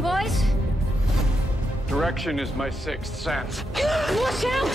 boys. Direction is my sixth sense. Watch out!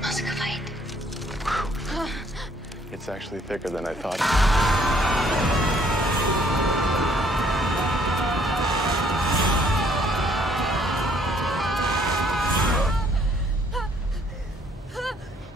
How's go fight? It's actually thicker than I thought.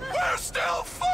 We're still fighting!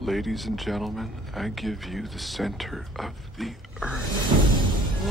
Ladies and gentlemen, I give you the center of the earth.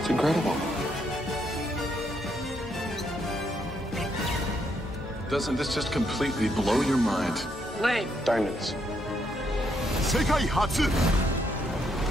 It's incredible. Doesn't this just completely blow your mind? Lane, Diamonds. 世界初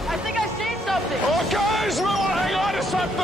I think I see something! Oh, guys, we want to hang on to something!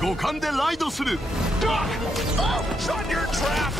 五感でライドする Duck! Oh, shut your trap!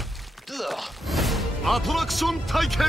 アトラクション体験。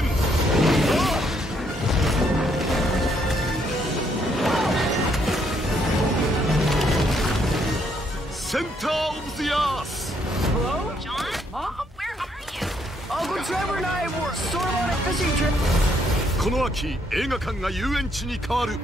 この秋映画館が遊園地に変わる。